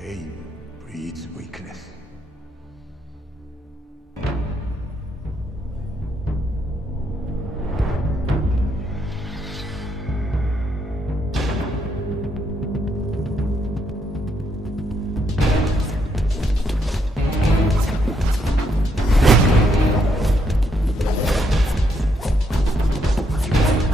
pain breeds weakness.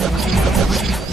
なぜ?